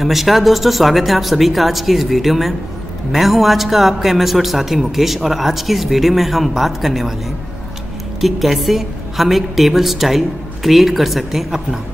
नमस्कार दोस्तों, स्वागत है आप सभी का आज की इस वीडियो में। मैं हूँ आज का आपका एम एस साथी मुकेश और आज की इस वीडियो में हम बात करने वाले हैं कि कैसे हम एक टेबल स्टाइल क्रिएट कर सकते हैं अपना।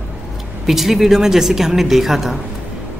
पिछली वीडियो में जैसे कि हमने देखा था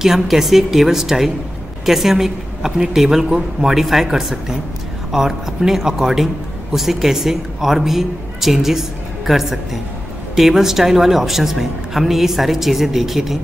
कि हम कैसे एक टेबल स्टाइल कैसे हम एक अपने टेबल को मॉडिफाई कर सकते हैं और अपने अकॉर्डिंग उसे कैसे और भी चेंजेस कर सकते हैं। टेबल स्टाइल वाले ऑप्शंस में हमने ये सारी चीज़ें देखी थी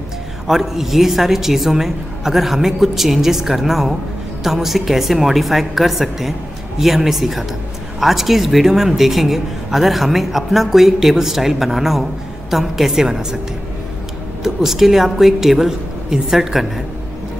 और ये सारी चीज़ों में अगर हमें कुछ चेंजेस करना हो तो हम उसे कैसे मॉडिफाई कर सकते हैं, ये हमने सीखा था। आज की इस वीडियो में हम देखेंगे अगर हमें अपना कोई एक टेबल स्टाइल बनाना हो तो हम कैसे बना सकते हैं। तो उसके लिए आपको एक टेबल इंसर्ट करना है,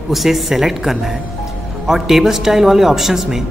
उसे सेलेक्ट करना है और टेबल स्टाइल वाले ऑप्शंस में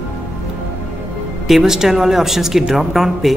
टेबल स्टाइल वाले ऑप्शंस की ड्रॉप डाउन पे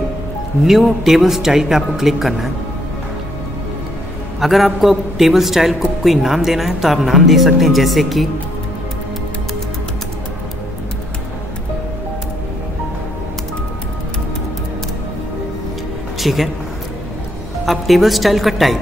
न्यू टेबल स्टाइल पे आपको क्लिक करना है। अगर आपको टेबल स्टाइल को कोई नाम देना है तो आप नाम दे सकते हैं, जैसे कि ठीक है। अब टेबल स्टाइल का टाइप,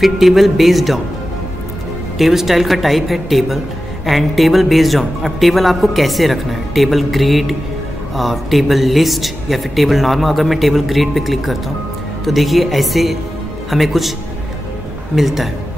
फिर table based on table style का टाइप है table and table based on अब टेबल आपको कैसे रखना है? टेबल ग्रेड टेबल लिस्ट या फिर टेबल नॉर्मल अगर मैं टेबल ग्रेड पे क्लिक करता हूँ तो देखिए ऐसे हमें कुछ मिलता है।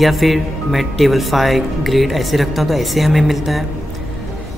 या फिर मैं टेबल फाइव ग्रेड ऐसे रखता हूँ तो ऐसे हमें मिलता है।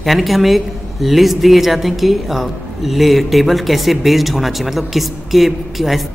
यानी कि हमें एक लिस्ट दिए जाते हैं कि ले टेबल कैसे बेस्ड होना चाहिए मतलब किसके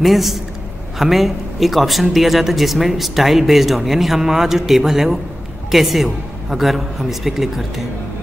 मीन्स हमें एक ऑप्शन दिया जाता है जिसमें स्टाइल बेस्ड ऑन यानी हमारा जो टेबल है वो कैसे हो, अगर हम इस पर क्लिक करते हैं।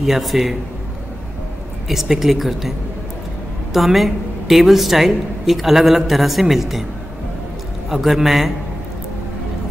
या फिर इस पर क्लिक करते हैं। तो हमें टेबल स्टाइल एक अलग अलग तरह से मिलते हैं। अगर मैं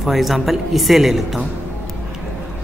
फॉर एग्ज़ाम्पल इसे ले लेता हूँ।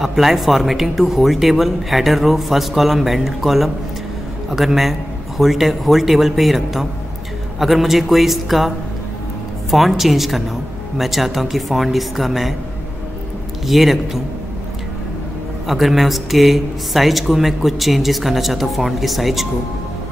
Apply formatting to whole table header row first column band column अगर मैं होल होल टेबल पे ही रखता हूँ। अगर मुझे कोई इसका फॉन्ट चेंज करना हो, मैं चाहता हूँ कि फॉन्ट इसका मैं ये रख दूँ। अगर मैं उसके साइज़ को मैं कुछ चेंजेस करना चाहता हूँ फॉन्ट के साइज़ को,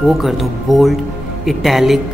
वो कर दूँ. बोल्ड इटैलिक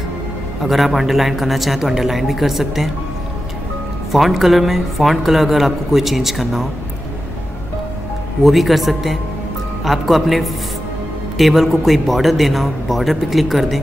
अगर आप अंडरलाइन करना चाहें तो अंडरलाइन भी कर सकते हैं. फॉन्ट कलर में फॉन्ट कलर अगर आपको कोई चेंज करना हो, वो भी कर सकते हैं. आपको अपने टेबल को कोई बॉर्डर देना हो बॉर्डर पे क्लिक कर दें.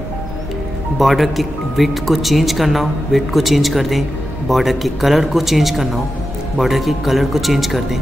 बॉर्डर की विथ को चेंज करना हो विथ को चेंज कर दें. बॉर्डर की कलर को चेंज करना हो बॉर्डर की कलर को चेंज कर दें.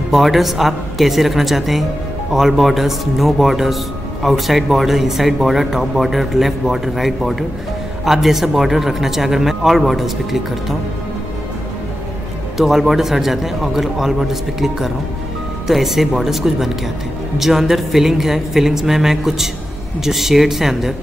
बॉर्डर्स आप कैसे रखना चाहते हैं? All borders no borders outside border inside border top border left border right border आप जैसा बॉर्डर रखना चाहें, अगर मैं ऑल बॉर्डर्स पे क्लिक करता हूँ तो ऑल बॉर्डर्स हट जाते हैं। अगर ऑल बॉर्डर्स पे क्लिक कर रहा हूँ तो ऐसे बॉर्डर्स कुछ बन के आते हैं। जो अंदर फिलिंग है फिलिंग्स में मैं कुछ, जो शेड्स हैं अंदर,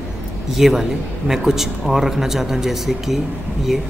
ये वाले, मैं कुछ और रखना चाहता हूँ। जैसे कि ये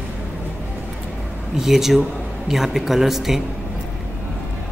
ये जो यहाँ पे कलर्स थे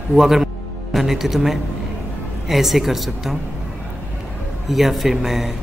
वो अगर करने थे तो मैं ऐसे कर सकता हूँ, या फिर मैं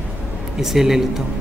इसे ले लेता हूँ।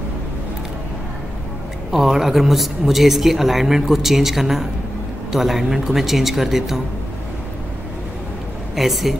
और अगर मुझ, मुझे इसकी अलाइनमेंट को चेंज करना तो अलाइनमेंट को मैं चेंज कर देता हूँ। ऐसे।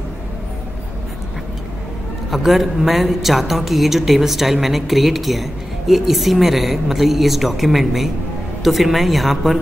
अगर मैं चाहता हूँ कि ये जो टेबल स्टाइल मैंने क्रिएट किया है, ये इसी में रहे मतलब इस डॉक्यूमेंट में तो फिर मैं यहाँ पर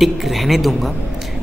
टिक रहने दूँगा।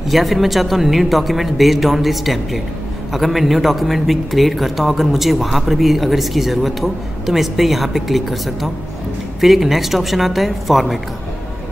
या फिर मैं चाहता हूँ new document based on this template अगर मैं न्यू डॉक्यूमेंट भी क्रिएट करता हूँ, अगर मुझे वहाँ पर भी अगर इसकी ज़रूरत हो तो मैं इस पर यहाँ पर क्लिक कर सकता हूँ। फिर एक नेक्स्ट ऑप्शन आता है फॉर्मेट का।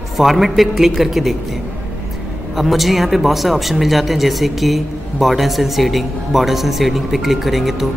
फॉर्मेट पे क्लिक करके देखते हैं। अब मुझे यहाँ पे बहुत सारे ऑप्शन मिल जाते हैं, जैसे कि borders and shading borders and shading पे क्लिक करेंगे तो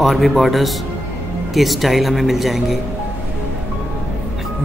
और भी बॉर्डर्स के स्टाइल हमें मिल जाएँगे।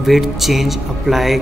वेट चेंज अप्लाई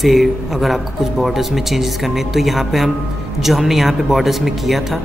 फिर अगर आपको कुछ बॉर्डर्स में चेंजेस करने तो यहाँ पे हम, जो हमने यहाँ पे बॉर्डर्स में किया था,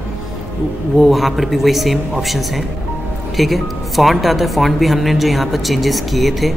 वो वहाँ पर भी वही सेम ऑप्शंस हैं। ठीक है? फॉन्ट आता है फॉन्ट भी हमने जो यहाँ पर चेंजेस किए थे,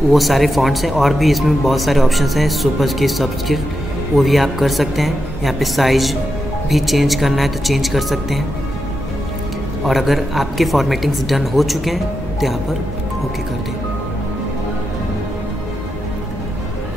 वो सारे फॉन्ट्स हैं, और भी इसमें बहुत सारे ऑप्शंस हैं सुपर स्क्रिप्ट सब स्क्रिप्ट वो भी आप कर सकते हैं। यहाँ पे साइज़ भी चेंज करना है तो चेंज कर सकते हैं। और अगर आपके फॉर्मेटिंग्स डन हो चुके हैं तो यहाँ पर ओके कर दें।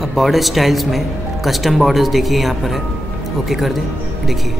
अब बॉर्डर स्टाइल्स में कस्टम बॉर्डर्स देखिए यहाँ पर है। ओके कर दें। देखिए,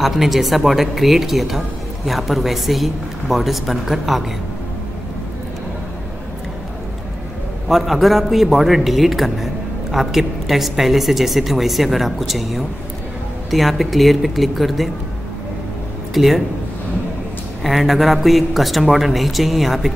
आपने जैसा बॉर्डर क्रिएट किया था, यहाँ पर वैसे ही बॉर्डर्स बनकर आ गए और अगर आपको ये बॉर्डर डिलीट करना है, आपके टेक्स्ट पहले से जैसे थे, वैसे अगर आपको चाहिए हो तो यहाँ पे क्लियर पे क्लिक कर दें। क्लियर एंड अगर आपको ये कस्टम बॉर्डर नहीं चाहिए यहाँ पे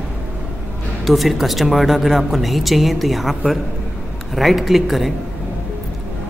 तो फिर कस्टम बॉर्डर अगर आपको नहीं चाहिए तो यहाँ पर राइट क्लिक करें,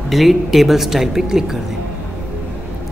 डिलीट टेबल स्टाइल पे क्लिक कर दें।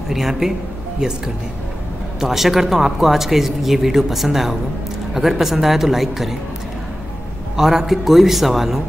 और यहाँ पे यस कर दें। तो आशा करता हूँ आपको आज का इस, ये वीडियो पसंद आया होगा। अगर पसंद आया तो लाइक करें। और आपके कोई भी सवाल हो,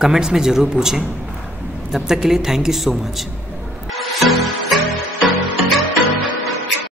कमेंट्स में ज़रूर पूछें। तब तक के लिए थैंक यू सो मच।